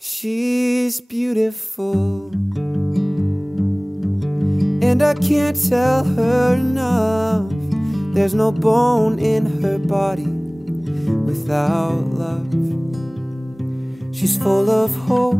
She's beautiful. And I can't tell her enough. There's no bone in her body without love. She's full of hope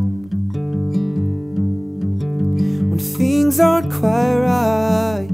when things aren't quite right.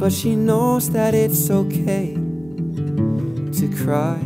But she knows that it's okay to cry.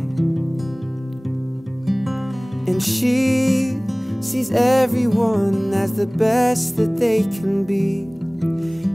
And she sees everyone as the best that they can be.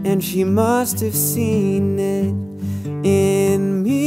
And she must have seen it in me.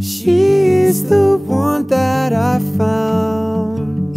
She is the one that I found.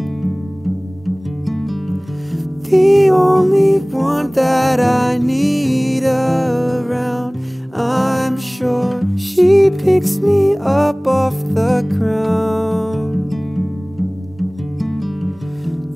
The only one that I need around. I'm sure she picks me up off the ground.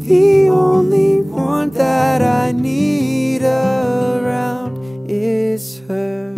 The only one that I need around is her.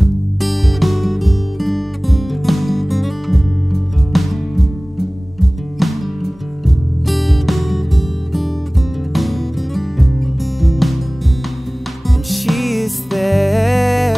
And she is there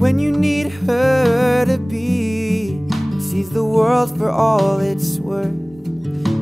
when you need her to be. Sees the world for all it's worth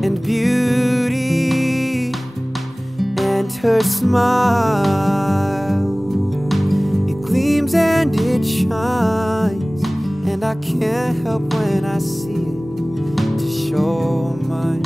and beauty her smile. It gleams and it shines, and I can't help when I see it to show mine.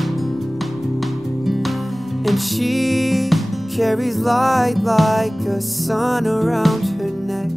And she carries light like a sun around her neck.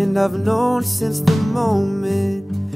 And I've known since the moment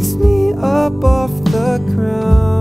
picks me up off the ground.